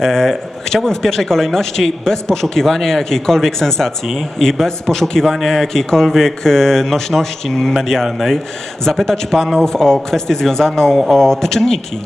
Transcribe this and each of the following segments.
E, Chciałbym w pierwszej kolejności, bez poszukiwania jakiejkolwiek sensacji i bez poszukiwania jakiejkolwiek e, nośności medialnej, zapytać panów o kwestię związaną o te czynniki.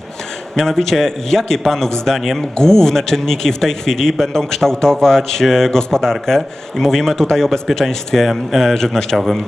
Mianowicie, jakie panów zdaniem główne czynniki w tej chwili będą kształtować e, gospodarkę? I mówimy tutaj o bezpieczeństwie żywnościowym.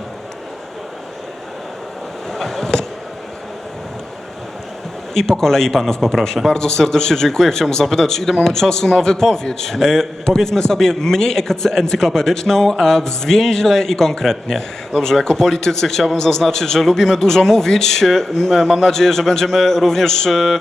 I po kolei panów poproszę. Bardzo serdecznie dziękuję. Chciałbym zapytać, ile mamy czasu na wypowiedź? E, powiedzmy sobie mniej ek- encyklopedyczną, a zwięźle i konkretnie. Dobrze, jako politycy chciałbym zaznaczyć, że lubimy dużo mówić. E, m- Mam nadzieję, że będziemy również e,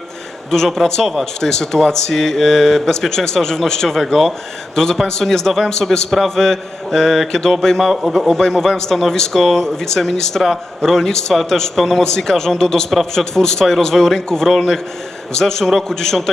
dużo pracować w tej sytuacji e, bezpieczeństwa żywnościowego. Drodzy Państwo, nie zdawałem sobie sprawy, e, kiedy obejma, obe- obejmowałem stanowisko wiceministra rolnictwa, ale też pełnomocnika rządu do spraw przetwórstwa i rozwoju rynków rolnych w zeszłym roku 10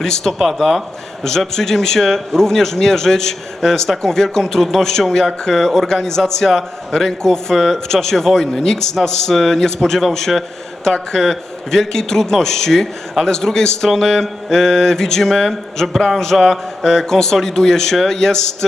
listopada, że przyjdzie mi się również mierzyć e, z taką wielką trudnością jak organizacja rynków w czasie wojny. Nikt z nas nie spodziewał się tak e, wielkiej trudności, ale z drugiej strony e, widzimy, że branża e, konsoliduje się. Jest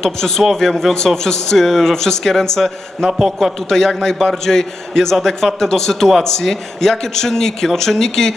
to przysłowie mówiące o wszyscy, że wszystkie ręce na pokład tutaj jak najbardziej jest adekwatne do sytuacji. Jakie czynniki? No czynniki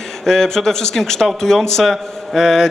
przede wszystkim kształtujące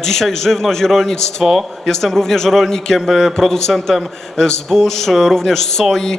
dzisiaj żywność i rolnictwo. Jestem również rolnikiem, producentem zbóż, również soi,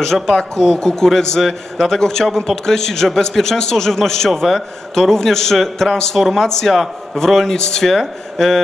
rzepaku, kukurydzy. Dlatego chciałbym podkreślić, że bezpieczeństwo żywnościowe to również e, transformacja w rolnictwie e,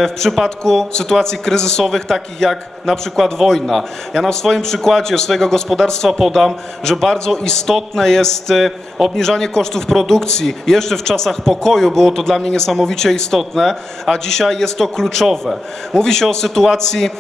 w przypadku sytuacji kryzysowych, takich jak na przykład wojna. Ja na swoim przykładzie swojego gospodarstwa podam, że bardzo istotne jest e, obniżanie kosztów produkcji. Jeszcze w czasach pokoju było to dla mnie niesamowicie istotne, a dzisiaj jest to kluczowe. Mówi się o sytuacji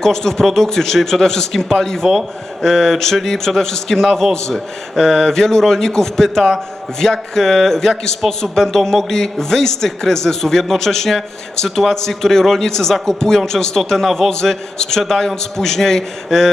kosztów produkcji, czyli przede wszystkim paliwo, czyli przede wszystkim nawozy. Wielu rolników pyta, w, jak, e, w jaki sposób będą mogli wyjść z tych kryzysów, jednocześnie w sytuacji, w której rolnicy zakupują często te nawozy, sprzedając później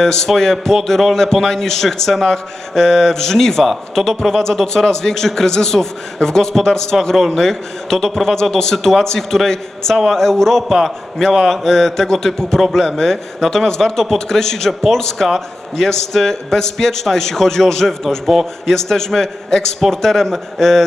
e, swoje płody rolne po najniższych cenach e, w żniwa. To doprowadza do coraz większych kryzysów w gospodarstwach rolnych. To doprowadza do sytuacji, w której cała Europa miała tego typu problemy. Natomiast warto podkreślić, że Polska jest bezpieczna, jeśli chodzi o żywność, bo jesteśmy eksporterem e,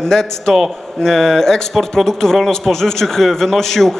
netto. E, Eksport produktów rolno-spożywczych e, wynosił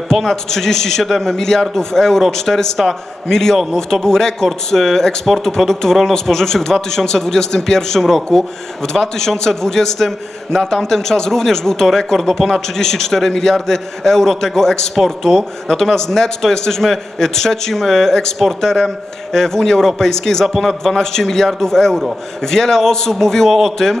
ponad 37 miliardów euro, 400 milionów. To był rekord eksportu produktów rolno-spożywczych w 2021 roku. W 2020 na tamten czas również był to rekord, bo ponad 34 miliardy euro tego eksportu. Natomiast netto jesteśmy e, trzecim e, eksporterem e, w Unii Europejskiej za ponad 12 miliardów euro. Wiele osób mówiło o tym,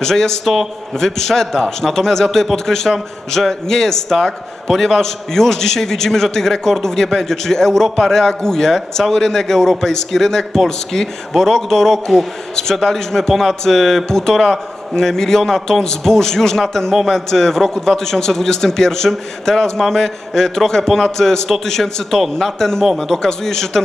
że jest to wyprzedaż. Natomiast ja tutaj podkreślam, że nie jest tak, ponieważ już dzisiaj widzimy, że tych rekordów nie będzie. Czyli Europa reaguje, cały rynek europejski, rynek polski, bo rok do roku sprzedaliśmy ponad półtora miliona ton zbóż już na ten moment e, w roku 2021. Teraz mamy e, trochę ponad e, 100 tysięcy ton na ten moment. Okazuje się, że ten,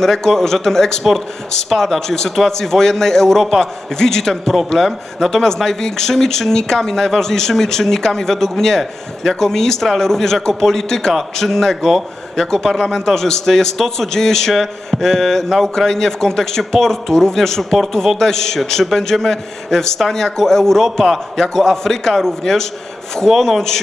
reko- że ten eksport spada, czyli w sytuacji wojennej Europa widzi ten problem. Natomiast największymi czynnikami, najważniejszymi czynnikami według mnie, jako ministra, ale również jako polityka czynnego, jako parlamentarzysty, jest to, co dzieje się e, na Ukrainie w kontekście portu, również portu w Odessie. Czy będziemy e, w stanie jako Europa, jako Afryka również wchłonąć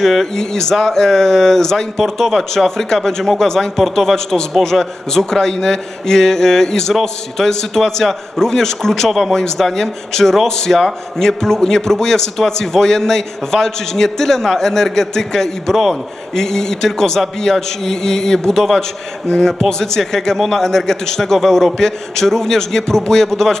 e, i, i za, e, zaimportować, czy Afryka będzie mogła zaimportować to zboże z Ukrainy i, e, i z Rosji. To jest sytuacja również kluczowa moim zdaniem, czy Rosja nie, nie próbuje w sytuacji wojennej walczyć nie tyle na energetykę i broń i, i, i tylko zabijać i, i, i budować mm, pozycję hegemona energetycznego w Europie, czy również nie próbuje budować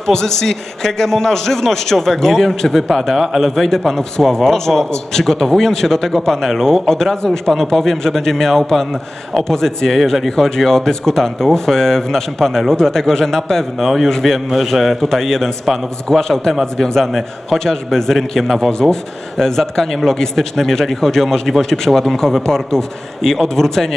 pozycji hegemona żywnościowego. Nie wiem, czy wypada, ale wejdę panu w słowo, Proszę bo bardzo. przygotowując się do tego panelu, od razu już panu powiem, że będzie miał pan opozycję, jeżeli chodzi o dyskutantów e, w naszym panelu, dlatego że na pewno już wiem, że tutaj jeden z panów zgłaszał temat związany chociażby z rynkiem nawozów, e, zatkaniem logistycznym, jeżeli chodzi o możliwości przeładunkowe portów i odwrócenie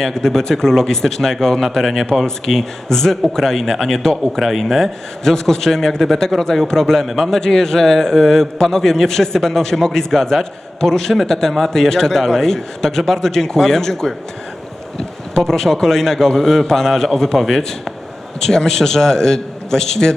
jak gdyby cyklu logistycznego na terenie Polski z Ukrainy, a nie do Ukrainy. W związku z czym jak gdyby tego rodzaju problemy. Mam nadzieję, że e, panowie nie wszyscy będą się mogli zgadzać. Poruszymy te tematy jeszcze dalej. Także bardzo dziękuję. Bardzo dziękuję. Poproszę o kolejnego y, pana o wypowiedź. Znaczy ja myślę, że y, właściwie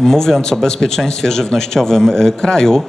mówiąc o bezpieczeństwie żywnościowym y, kraju,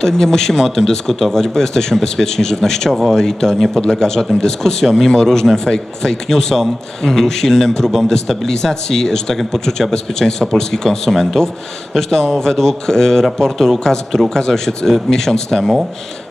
to nie musimy o tym dyskutować, bo jesteśmy bezpieczni żywnościowo i to nie podlega żadnym dyskusjom, mimo różnym fake, fake newsom i usilnym próbom destabilizacji, że tak powiem, poczucia bezpieczeństwa polskich konsumentów. Zresztą według y, raportu, który ukazał się y, miesiąc temu,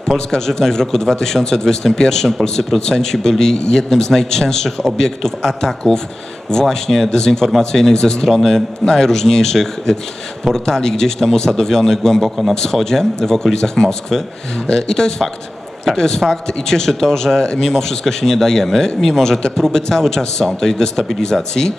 Polska żywność w roku 2021, polscy producenci byli jednym z najczęstszych obiektów ataków właśnie dezinformacyjnych ze strony najróżniejszych y, portali gdzieś tam usadowionych głęboko na wschodzie, w okolicach Moskwy. Y, I to jest fakt. I Tak. to jest fakt i cieszy to, że mimo wszystko się nie dajemy, mimo że te próby cały czas są tej destabilizacji,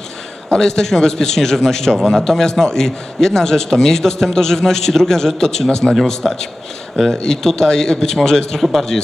ale jesteśmy bezpieczni żywnościowo. Natomiast no, i jedna rzecz to mieć dostęp do żywności, druga rzecz to czy nas na nią stać. Y, I tutaj być może jest trochę bardziej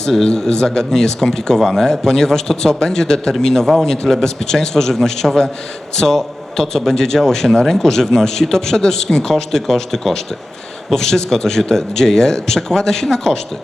zagadnienie skomplikowane, ponieważ to, co będzie determinowało nie tyle bezpieczeństwo żywnościowe, co to, co będzie działo się na rynku żywności, to przede wszystkim koszty, koszty, koszty. Bo wszystko, co się dzieje, przekłada się na koszty.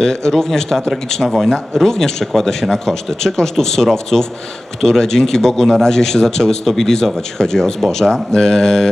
Y, Również ta tragiczna wojna również przekłada się na koszty. Czy kosztów surowców, które dzięki Bogu na razie się zaczęły stabilizować, chodzi o zboża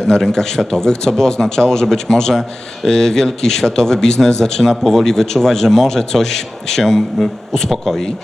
y, na rynkach światowych, co by oznaczało, że być może y, wielki światowy biznes zaczyna powoli wyczuwać, że może coś się uspokoi.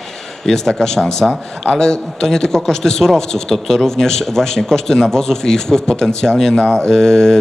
Jest taka szansa, ale to nie tylko koszty surowców, to, to również właśnie koszty nawozów i ich wpływ potencjalnie na, y,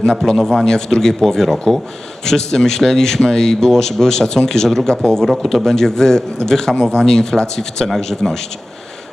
na planowanie w drugiej połowie roku. Wszyscy myśleliśmy i było, że były szacunki, że druga połowa roku to będzie wy, wyhamowanie inflacji w cenach żywności.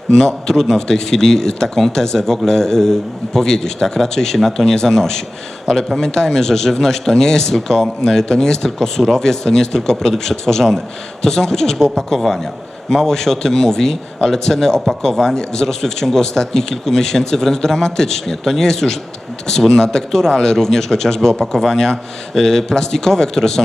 No trudno w tej chwili taką tezę w ogóle y, powiedzieć, tak? Raczej się na to nie zanosi. Ale pamiętajmy, że żywność to nie jest tylko, y, to nie jest tylko surowiec, to nie jest tylko produkt przetworzony. To są chociażby opakowania. Mało się o tym mówi, ale ceny opakowań wzrosły w ciągu ostatnich kilku miesięcy wręcz dramatycznie. To nie jest już słynna tektura, ale również chociażby opakowania y, plastikowe, które są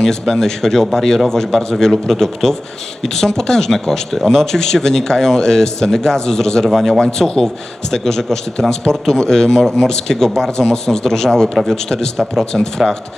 niezbędne, jeśli chodzi o barierowość bardzo wielu produktów. I to są potężne koszty. One oczywiście wynikają y, z ceny gazu, z rozerwania łańcuchów, z tego, że koszty transportu y, mor- morskiego bardzo mocno zdrożały, prawie o 400% fracht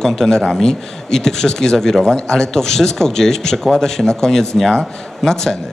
kontenerami i tych wszystkich zawirowań, ale to wszystko gdzieś przekłada się na koniec dnia na ceny.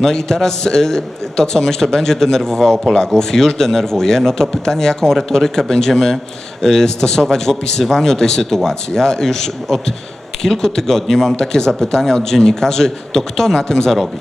No i teraz y, to, co myślę będzie denerwowało Polaków już denerwuje, no to pytanie, jaką retorykę będziemy y, stosować w opisywaniu tej sytuacji. Ja już od kilku tygodni mam takie zapytania od dziennikarzy, to kto na tym zarobi?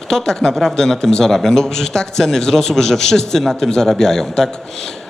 Kto tak naprawdę na tym zarabia? No bo przecież tak ceny wzrosły, że wszyscy na tym zarabiają, tak?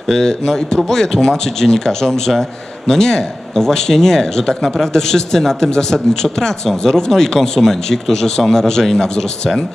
Y, No i próbuję tłumaczyć dziennikarzom, że no nie, no właśnie nie, że tak naprawdę wszyscy na tym zasadniczo tracą. Zarówno i konsumenci, którzy są narażeni na wzrost cen,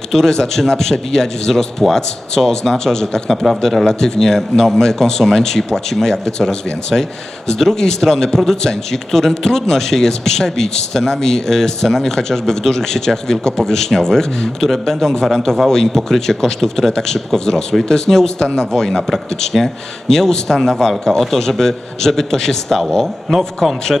który zaczyna przebijać wzrost płac, co oznacza, że tak naprawdę relatywnie no, my konsumenci płacimy jakby coraz więcej. Z drugiej strony producenci, którym trudno się jest przebić z cenami, y, z cenami chociażby w dużych sieciach wielkopowierzchniowych, które będą gwarantowały im pokrycie kosztów, które tak szybko wzrosły. I to jest nieustanna wojna praktycznie, nieustanna walka o to, żeby, żeby to się stało. No w kontrze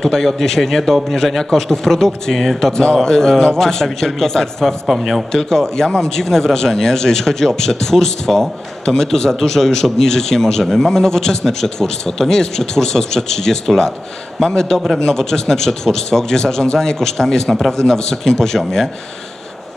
tutaj odniesienie do obniżenia kosztów produkcji, to co No, y, e, no właśnie, przedstawiciel tylko ministerstwa wspomniał. Tylko ja mam dziwne wrażenie, że jeśli chodzi o przetwórstwo, to my tu za dużo już obniżyć nie możemy. Mamy nowoczesne przetwórstwo. To nie jest przetwórstwo sprzed 30 lat. Mamy dobre, nowoczesne przetwórstwo, gdzie zarządzanie kosztami jest naprawdę na wysokim poziomie.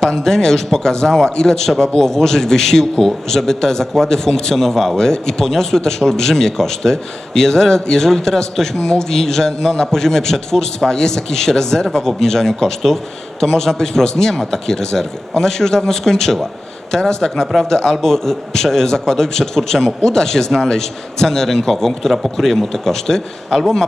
Pandemia już pokazała, ile trzeba było włożyć wysiłku, żeby te zakłady funkcjonowały i poniosły też olbrzymie koszty. Jeżeli, teraz ktoś mówi, że no na poziomie przetwórstwa jest jakaś rezerwa w obniżaniu kosztów, to można być wprost, nie ma takiej rezerwy. Ona się już dawno skończyła. Teraz tak naprawdę albo y, prze, zakładowi przetwórczemu uda się znaleźć cenę rynkową, która pokryje mu te koszty, albo ma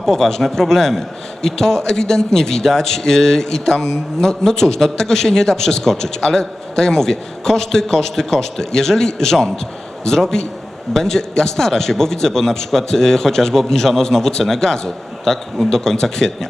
poważne problemy. I to ewidentnie widać yy, i tam, no, no cóż, no tego się nie da przeskoczyć, ale tak jak mówię, koszty, koszty, koszty. Jeżeli rząd zrobi, będzie, ja stara się, bo widzę, bo na przykład y, chociażby obniżono znowu cenę gazu, tak, do końca kwietnia.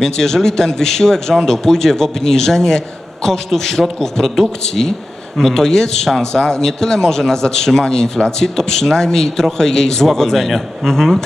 Więc jeżeli ten wysiłek rządu pójdzie w obniżenie kosztów środków produkcji, no to jest szansa nie tyle może na zatrzymanie inflacji, to przynajmniej trochę jej Złagodzenie. Mhm.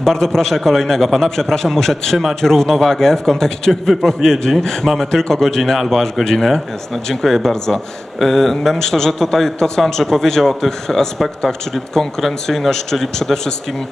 Bardzo proszę kolejnego pana. Przepraszam, muszę trzymać równowagę w kontekście wypowiedzi. Mamy tylko godzinę albo aż godzinę. Jasne, dziękuję bardzo. Y, Ja myślę, że tutaj to, co Andrzej powiedział o tych aspektach, czyli konkurencyjność, czyli przede wszystkim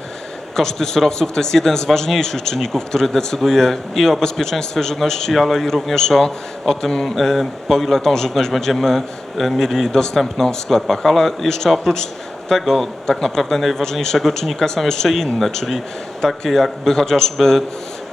koszty surowców to jest jeden z ważniejszych czynników, który decyduje i o bezpieczeństwie żywności, ale i również o, o tym, e, po ile tą żywność będziemy e, mieli dostępną w sklepach. Ale jeszcze oprócz tego tak naprawdę najważniejszego czynnika są jeszcze inne, czyli takie jakby chociażby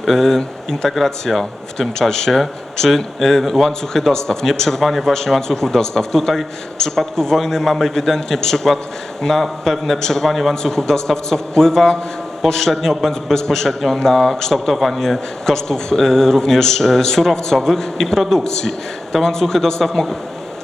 y, integracja w tym czasie, czy y, łańcuchy dostaw, nieprzerwanie właśnie łańcuchów dostaw. Tutaj w przypadku wojny mamy ewidentnie przykład na pewne przerwanie łańcuchów dostaw, co wpływa pośrednio bądź bezpośrednio na kształtowanie kosztów y, również y, surowcowych i produkcji. Te łańcuchy dostaw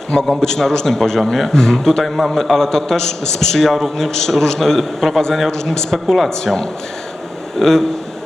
mogą być na różnym poziomie. Tutaj mamy, ale to też sprzyja również różne, prowadzenia różnym spekulacjom.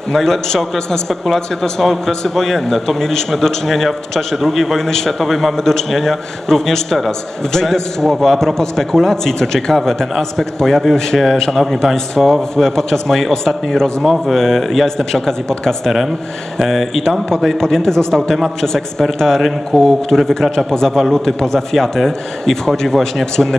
Y, Najlepsze okres na spekulacje to są okresy wojenne. To mieliśmy do czynienia w czasie II wojny światowej, mamy do czynienia również teraz. Wejdę w Często- słowo a propos spekulacji, co ciekawe, ten aspekt pojawił się, szanowni państwo, w, podczas mojej ostatniej rozmowy. Ja jestem przy okazji podcasterem e, i tam podjęty został temat przez eksperta rynku, który wykracza poza waluty, poza fiaty i wchodzi właśnie w słynne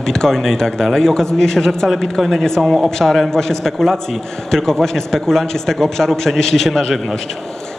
bitcoiny i tak dalej. I okazuje się, że wcale bitcoiny nie są obszarem właśnie spekulacji, tylko właśnie spekulanci z tego obszaru przenieśli się na żywność.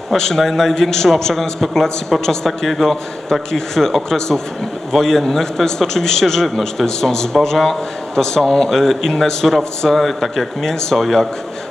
Właśnie naj, największym obszarem spekulacji podczas takiego, takich e, okresów wojennych to jest oczywiście żywność. To są zboża, to są e, inne surowce, takie jak mięso, jak,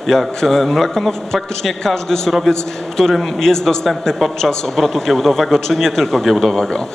jak e, mleko. No, praktycznie każdy surowiec, którym jest dostępny podczas obrotu giełdowego, czy nie tylko giełdowego.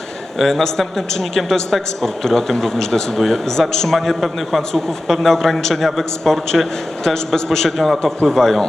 Następnym czynnikiem to jest eksport, który o tym również decyduje. Zatrzymanie pewnych łańcuchów, pewne ograniczenia w eksporcie też bezpośrednio na to wpływają.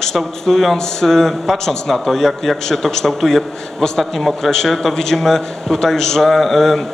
Kształtując, y, patrząc na to, jak, jak się to kształtuje w ostatnim okresie, to widzimy tutaj, że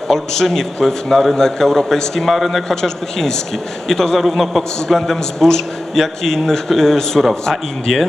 y, olbrzymi wpływ na rynek europejski ma rynek chociażby chiński. I to zarówno pod względem zbóż, jak i innych y, surowców. A Indie?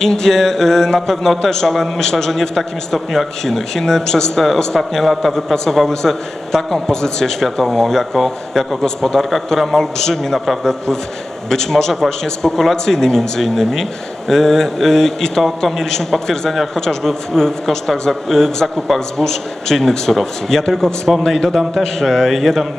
Indie na pewno też, ale myślę, że nie w takim stopniu jak Chiny. Chiny przez te ostatnie lata wypracowały sobie taką pozycję światową jako, jako gospodarka, która ma olbrzymi naprawdę wpływ, być może właśnie spekulacyjny między innymi. Y, y, I to, to mieliśmy potwierdzenia chociażby w, w kosztach, y, w zakupach zbóż czy innych surowców. Ja tylko wspomnę i dodam też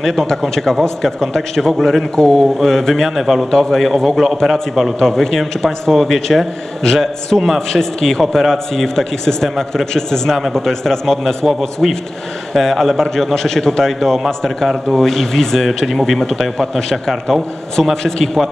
jedną taką ciekawostkę w kontekście w ogóle rynku e, wymiany walutowej, o w ogóle operacji walutowych. Nie wiem, czy Państwo wiecie, że suma wszystkich operacji w takich systemach, które wszyscy znamy, bo to jest teraz modne słowo SWIFT, e, ale bardziej odnoszę się tutaj do Mastercardu i Wizy, czyli mówimy tutaj o płatnościach kartą. Suma wszystkich płatności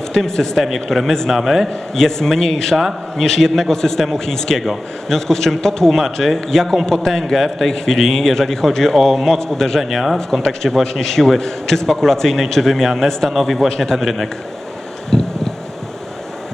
w tym systemie, które my znamy, jest mniejsza niż jednego systemu chińskiego. W związku z czym to tłumaczy, jaką potęgę w tej chwili, jeżeli chodzi o moc uderzenia w kontekście właśnie siły czy spekulacyjnej, czy wymiany, stanowi właśnie ten rynek.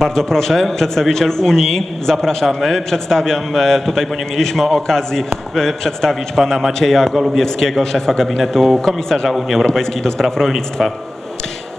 Bardzo proszę, przedstawiciel Unii, zapraszamy. Przedstawiam e, tutaj, bo nie mieliśmy okazji e, przedstawić pana Macieja Golubiewskiego, szefa gabinetu komisarza Unii Europejskiej do spraw rolnictwa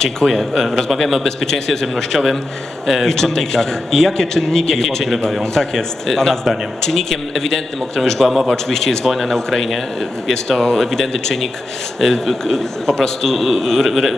Dziękuję. E, Rozmawiamy o bezpieczeństwie żywnościowym e, i czynnikach. I jakie czynniki Jakie czynniki? odgrywają? Tak jest, E, pana no, zdaniem. Czynnikiem ewidentnym, o którym już była mowa, oczywiście jest wojna na Ukrainie. Jest to ewidentny czynnik, po prostu,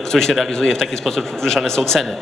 który się realizuje w taki sposób, że poruszane są ceny.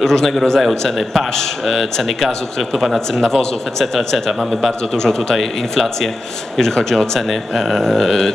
Różnego rodzaju ceny pasz, ceny gazu, które wpływa na ceny nawozów, etc., etc. Mamy bardzo dużo tutaj inflację, jeżeli chodzi o ceny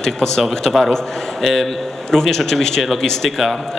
tych podstawowych towarów. Również oczywiście logistyka,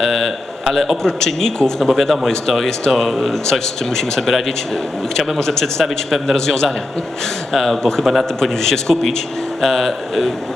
ale oprócz czynników, no bo wiadomo, jest to, jest to coś, z czym musimy sobie radzić, e, chciałbym może przedstawić pewne rozwiązania, e, bo chyba na tym powinniśmy się skupić. E, e,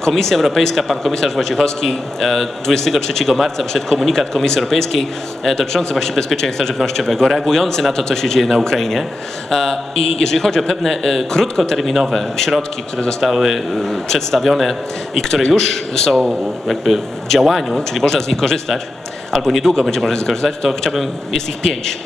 Komisja Europejska, pan komisarz Wojciechowski e, 23 marca wyszedł komunikat Komisji Europejskiej e, dotyczący właśnie bezpieczeństwa żywnościowego, reagujący na to, co się dzieje na Ukrainie. E, I jeżeli chodzi o pewne e, krótkoterminowe środki, które zostały e, przedstawione i które już są jakby w działaniu, czyli można z nich korzystać, albo niedługo będzie można z nich korzystać, to chciałbym, jest ich pięć.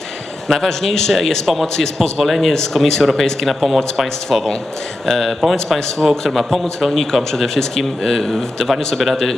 Najważniejsze jest pomoc, jest pozwolenie z Komisji Europejskiej na pomoc państwową. E, pomoc państwową, która ma pomóc rolnikom przede wszystkim e, w dawaniu sobie rady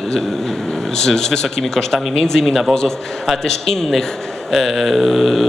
z, z wysokimi kosztami, między innymi nawozów, ale też innych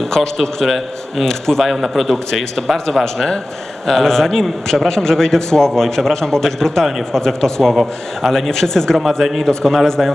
kosztów, które mm, wpływają na produkcję. Jest to bardzo ważne. E, Ale zanim, przepraszam, że wejdę w słowo i przepraszam, bo dość brutalnie wchodzę w to słowo, ale nie wszyscy zgromadzeni doskonale zdają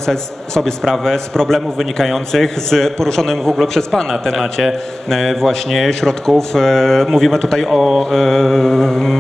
sobie- sprawę z problemów wynikających z poruszonym w ogóle przez Pana temacie e, właśnie środków. e, Mówimy tutaj o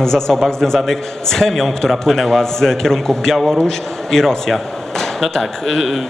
e, zasobach związanych z chemią, która płynęła z kierunków Białoruś i Rosja. No tak,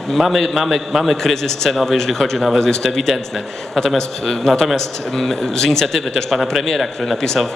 y, mamy, mamy, mamy kryzys cenowy, jeżeli chodzi o nawóz, jest to ewidentne. Natomiast, y, natomiast mm, z inicjatywy też pana premiera, który napisał e,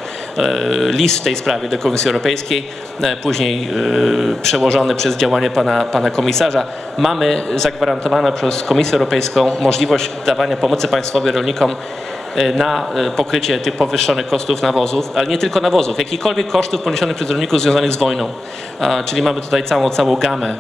list w tej sprawie do Komisji Europejskiej, e, później y, przełożony przez działanie pana, pana komisarza, mamy zagwarantowaną przez Komisję Europejską możliwość dawania pomocy państwowej rolnikom na e, pokrycie tych powyższonych kosztów nawozów, ale nie tylko nawozów, jakichkolwiek kosztów poniesionych przez rolników związanych z wojną. Czyli mamy tutaj całą, całą gamę.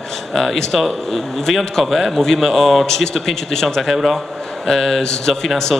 Jest to e, wyjątkowe. Mówimy o 35 tysiącach euro e, z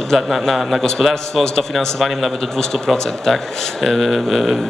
dla, na, na, na gospodarstwo z dofinansowaniem nawet do 200%. Tak? E, e,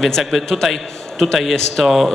Więc jakby tutaj Tutaj jest to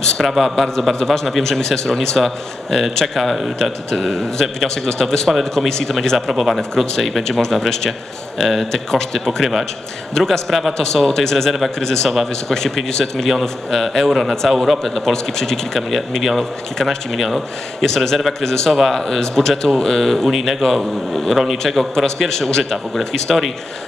y, sprawa bardzo, bardzo ważna. Wiem, że Ministerstwo Rolnictwa y, czeka, te, te, te, wniosek został wysłany do komisji, to będzie zaaprobowane wkrótce i będzie można wreszcie y, te koszty pokrywać. Druga sprawa to, są, to jest rezerwa kryzysowa w wysokości 500 milionów e, euro na całą Europę. Dla Polski przyjdzie kilka milionów, kilkanaście milionów. Jest to rezerwa kryzysowa y, z budżetu y, unijnego y, rolniczego po raz pierwszy użyta w ogóle w historii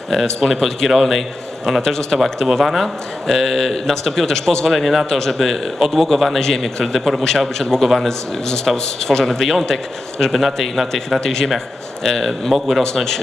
e, wspólnej polityki rolnej. Ona też została aktywowana. E, Nastąpiło też pozwolenie na to, żeby odłogowane ziemie, które do tej pory musiały być odłogowane, został stworzony wyjątek, żeby na, tej, na, tych, na tych ziemiach e, mogły rosnąć e,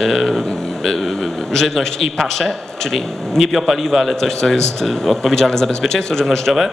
żywność i pasze, czyli nie biopaliwa, ale coś, co jest odpowiedzialne za bezpieczeństwo żywnościowe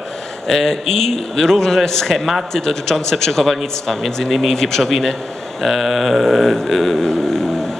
i różne schematy dotyczące przechowalnictwa, między innymi wieprzowiny,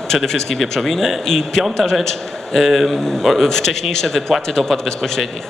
przede wszystkim wieprzowiny. I piąta rzecz, wcześniejsze wypłaty dopłat bezpośrednich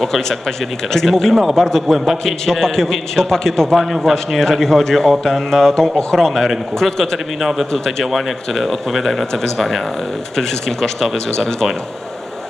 w okolicach października. Czyli mówimy o bardzo głębokim Pakiecie dopakie, dopakietowaniu właśnie, jeżeli chodzi o ten, e, tą ochronę rynku. Krótkoterminowe tutaj działania, które odpowiadają na te wyzwania, y, przede wszystkim kosztowe związane z wojną.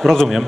Rozumiem.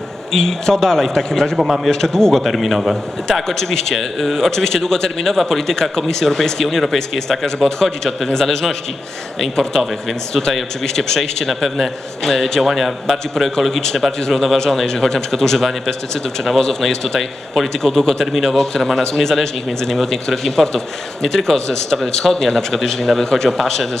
I co dalej w takim razie, bo mamy jeszcze długoterminowe. Tak, oczywiście. Y, Oczywiście długoterminowa polityka Komisji Europejskiej, Unii Europejskiej jest taka, żeby odchodzić od pewnych zależności importowych, więc tutaj oczywiście przejście na pewne e, działania bardziej proekologiczne, bardziej zrównoważone, jeżeli chodzi na przykład o używanie pestycydów czy nawozów, no jest tutaj polityką długoterminową, która ma nas uniezależnić między innymi od niektórych importów. Nie tylko ze strony wschodniej, ale na przykład jeżeli nawet chodzi o pasze, z-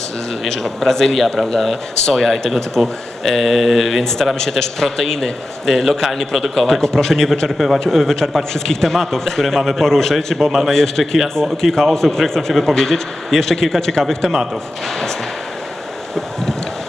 z- jeżeli Brazylia, prawda, soja i tego typu, e, więc staramy się też proteiny lokalnie produkować. Tylko proszę nie wyczerpywać, wyczerpać wszystkich tematów, które mamy poruszyć, bo mamy jeszcze kilku, kilka osób, które chcą się wypowiedzieć. Jeszcze kilka ciekawych tematów. Jasne.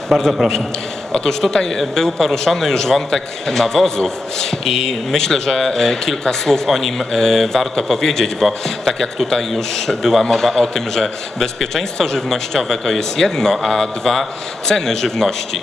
Bardzo proszę. Otóż tutaj był poruszony już wątek nawozów i myślę, że e, kilka słów o nim e, warto powiedzieć, bo tak jak tutaj już była mowa o tym, że bezpieczeństwo żywnościowe to jest jedno, a dwa ceny żywności.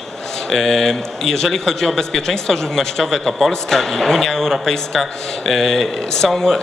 Jeżeli chodzi o bezpieczeństwo żywnościowe, to Polska i Unia Europejska e, są e,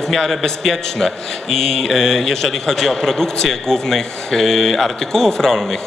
w miarę bezpieczne i e, jeżeli chodzi o produkcję głównych artykułów rolnych,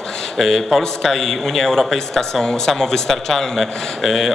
Polska i Unia Europejska są samowystarczalne.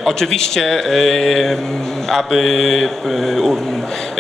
Oczywiście, aby u-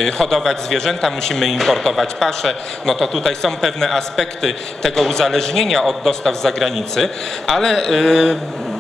e, hodować zwierzęta, musimy importować pasze, no to tutaj są pewne aspekty tego uzależnienia od dostaw z zagranicy, ale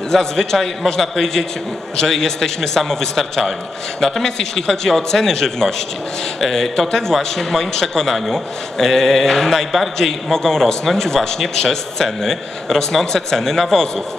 zazwyczaj można powiedzieć, że jesteśmy samowystarczalni. Natomiast jeśli chodzi o ceny żywności, e, to te właśnie w moim przekonaniu e, najbardziej mogą rosnąć właśnie przez ceny, rosnące ceny nawozów,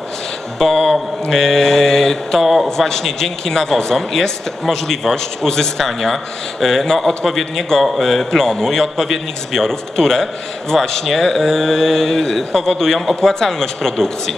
bo e, to właśnie dzięki nawozom jest możliwość uzyskania no, odpowiedniego plonu i odpowiednich zbiorów, które właśnie powodują opłacalność produkcji.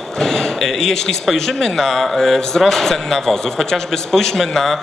I jeśli spojrzymy na e, wzrost cen nawozów, chociażby spójrzmy na e,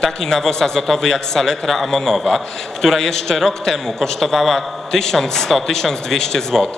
taki nawóz azotowy jak saletra amonowa, która jeszcze rok temu kosztowała 1100-1200 zł,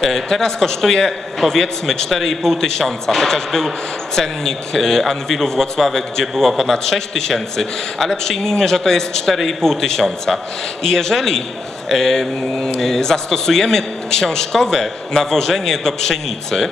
e, teraz kosztuje powiedzmy 4,5 tysiąca, chociaż był cennik Anwilu Włocławek, gdzie było ponad 6 tysięcy, ale przyjmijmy, że to jest 4,5 tysiąca. I jeżeli em, zastosujemy książkowe nawożenie do pszenicy,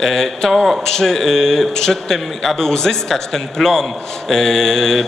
e, to przy, e, przy tym, aby uzyskać ten plon e,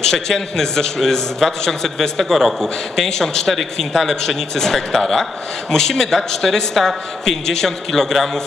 przeciętny z, zesz- z 2020 roku, 54 kwintale pszenicy z hektara, musimy dać 450 kg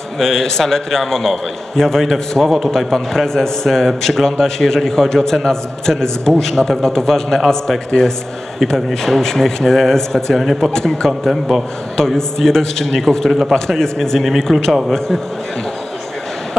saletry amonowej. Ja wejdę w słowo. Tutaj pan prezes przygląda się, jeżeli chodzi o cena, ceny zbóż. Na pewno to ważny aspekt jest i pewnie się uśmiechnie specjalnie pod tym kątem, bo to jest jeden z czynników, który dla pana jest między innymi kluczowy.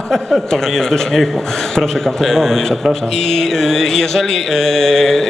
To nie jest do śmiechu. Proszę kontynuować, przepraszam. I y, jeżeli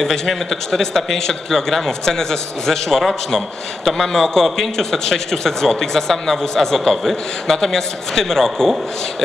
y, weźmiemy te 450 kg cenę zes- zeszłoroczną, to mamy około 500-600 zł za sam nawóz azotowy. Natomiast w tym roku y,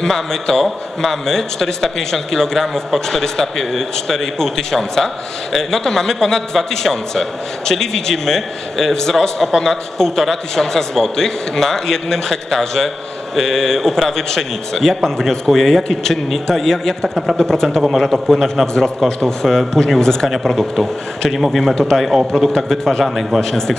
mamy to, mamy 450 kg po 400, pie- 4,5 tysiąca, y, no to mamy ponad 2000. Czyli widzimy y, wzrost o ponad 1,5 tysiąca złotych na jednym hektarze y, uprawy pszenicy. Jak pan wnioskuje, jaki czynnik, to jak, jak tak naprawdę procentowo może to wpłynąć na wzrost kosztów e, później uzyskania produktu? Czyli mówimy tutaj o produktach wytwarzanych właśnie z tych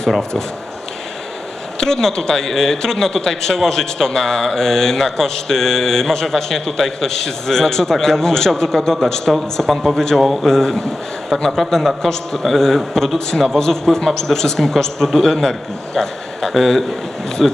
surowców. Trudno tutaj, y, trudno tutaj przełożyć to na, y, na koszty. Może właśnie tutaj ktoś z. Znaczy tak, ja bym chciał tylko dodać to, co Pan powiedział. y, Tak naprawdę na koszt y, produkcji nawozu wpływ ma przede wszystkim koszt energii. Tak, tak. Y,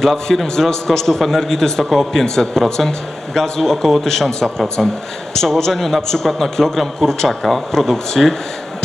Dla firm wzrost kosztów energii to jest około 500%, gazu około 1000%. W przełożeniu na przykład na kilogram kurczaka produkcji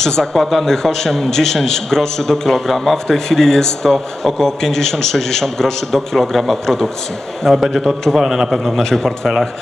przy zakładanych 8-10 groszy do kilograma w tej chwili jest to około 50-60 groszy do kilograma produkcji. No, będzie to odczuwalne na pewno w naszych portfelach.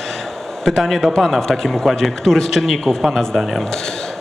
Pytanie do pana w takim układzie. Który z czynników pana zdaniem?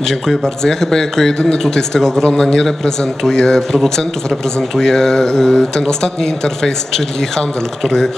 Dziękuję bardzo. Ja chyba jako jedyny tutaj z tego grona nie reprezentuję producentów, reprezentuję y, ten ostatni interfejs, czyli handel, który,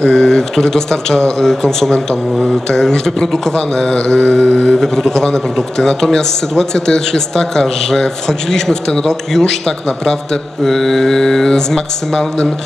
y, który dostarcza y, konsumentom te już wyprodukowane, wyprodukowane produkty. Natomiast sytuacja też jest taka, że wchodziliśmy w ten rok już tak naprawdę z maksymalnym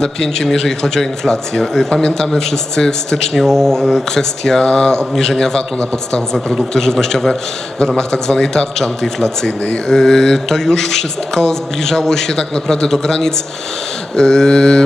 napięciem, jeżeli chodzi o inflację. Y, Pamiętamy wszyscy w styczniu y, kwestia obniżenia VAT-u na podstawowe produkty żywnościowe w ramach tak zwanej tarczy antyinflacyjnej. Y, To już wszystko zbliżało się tak naprawdę do granic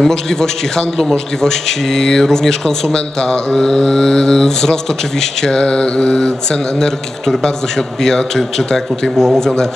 możliwości handlu, możliwości również konsumenta. Wzrost oczywiście cen energii, który bardzo się odbija, czy, czy tak jak tutaj było mówione,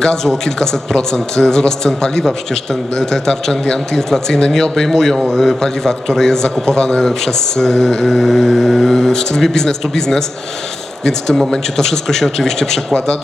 gazu o kilkaset procent, wzrost cen paliwa, przecież ten, te tarcze anty- antyinflacyjne nie obejmują y, paliwa, które jest zakupowane przez, y, y, w trybie biznes to biznes. Więc w tym momencie to wszystko się oczywiście przekłada.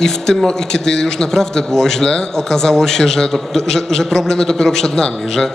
I w tym, i kiedy już naprawdę było źle, okazało się, że, do, że, że problemy dopiero przed nami, że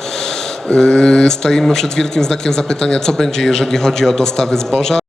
stoimy przed wielkim znakiem zapytania, co będzie, jeżeli chodzi o dostawy zboża.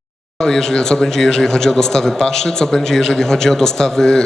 Jeżeli, co będzie, jeżeli chodzi o dostawy paszy, co będzie, jeżeli chodzi o dostawy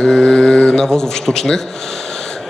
nawozów sztucznych.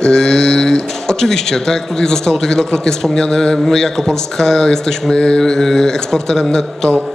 Yy, oczywiście, tak jak tutaj zostało to wielokrotnie wspomniane, my jako Polska jesteśmy yy, eksporterem netto.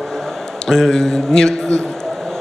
Yy, nie,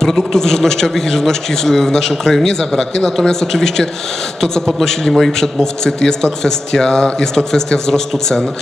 produktów żywnościowych i żywności w, naszym kraju nie zabraknie, natomiast oczywiście to, co podnosili moi przedmówcy, jest to kwestia, jest to kwestia wzrostu cen.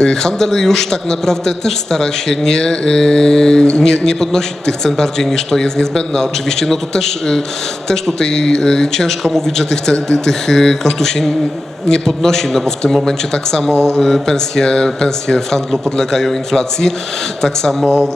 Y, Handel już tak naprawdę też stara się nie, y, nie, nie podnosić tych cen bardziej niż to jest niezbędne. Oczywiście, no to też, y, też tutaj ciężko mówić, że tych, tych kosztów się nie podnosi, no bo w tym momencie tak samo y, pensje, pensje w handlu podlegają inflacji, tak samo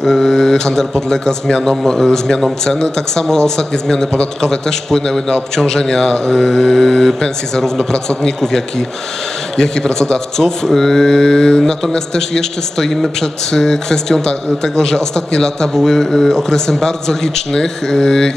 y, handel podlega zmianom, y, zmianom cen, tak samo ostatnie zmiany podatkowe też wpłynęły na obciążenia pensji zarówno pracowników, jak i, jak i pracodawców. Natomiast też jeszcze stoimy przed kwestią tego, że ostatnie lata były okresem bardzo licznych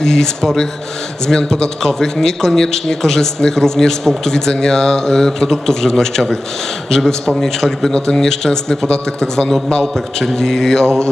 i sporych zmian podatkowych, niekoniecznie korzystnych również z punktu widzenia produktów żywnościowych. Żeby wspomnieć choćby no, ten nieszczęsny podatek tak zwany od małpek, czyli o,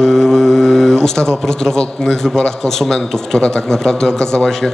y, ustawa o prozdrowotnych wyborach konsumentów, która tak naprawdę okazała się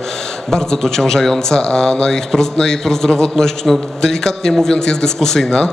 bardzo dociążająca, a na, ich, na jej prozdrowotność, no, delikatnie mówiąc, jest dyskusyjna,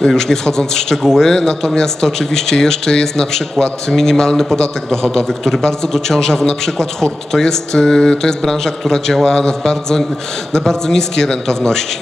już nie wchodząc w szczegóły. Natomiast to oczywiście jeszcze jest na przykład minimalny podatek dochodowy, który bardzo dociąża na przykład hurt. To jest, y, to jest branża, która działa w bardzo, na bardzo niskiej rentowności.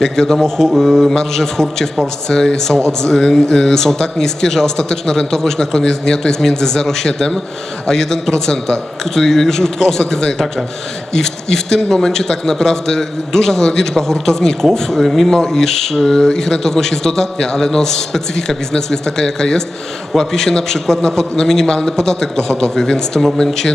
Jak wiadomo, y, marże w hurcie w Polsce są, od, y, y, są tak niskie, że ostateczna rentowność na koniec dnia to jest między 0,7 a 1%. Który już tylko ostatnie zdanie Tak, kończę. I w, I w tym momencie tak naprawdę duża liczba hurtowników, mimo iż ich rentowność jest dodatnia, ale no specyfika biznesu jest taka, jaka jest, łapie się na przykład na, pod, na minimalny podatek dochodowy, więc w tym momencie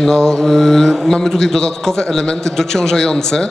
no, mamy tutaj dodatkowe elementy dociążające,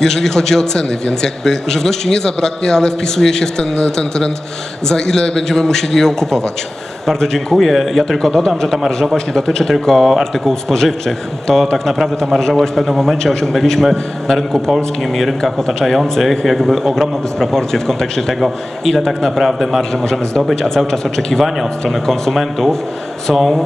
jeżeli chodzi o ceny, więc jakby żywności nie zabraknie, ale wpisuje się w ten, ten trend, za ile będziemy musieli ją kupować. Bardzo dziękuję. Ja tylko dodam, że ta marżowość nie dotyczy tylko artykułów spożywczych. To tak naprawdę ta marżowość w pewnym momencie osiągnęliśmy na rynku polskim i rynkach otaczających jakby ogromną dysproporcję w kontekście tego, ile tak naprawdę marży możemy zdobyć, a cały czas oczekiwania od strony konsumentów są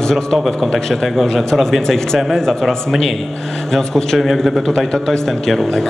wzrostowe w kontekście tego, że coraz więcej chcemy za coraz mniej. W związku z czym jak gdyby tutaj to, to jest ten kierunek.